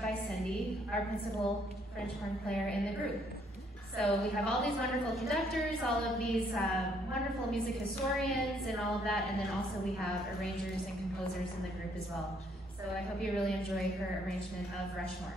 by Cindy, our principal French horn player in the group. So we have all these wonderful conductors, all of these uh, wonderful music historians and all of that, and then also we have arrangers and composers in the group as well. So I hope you really enjoy her arrangement of Rushmore.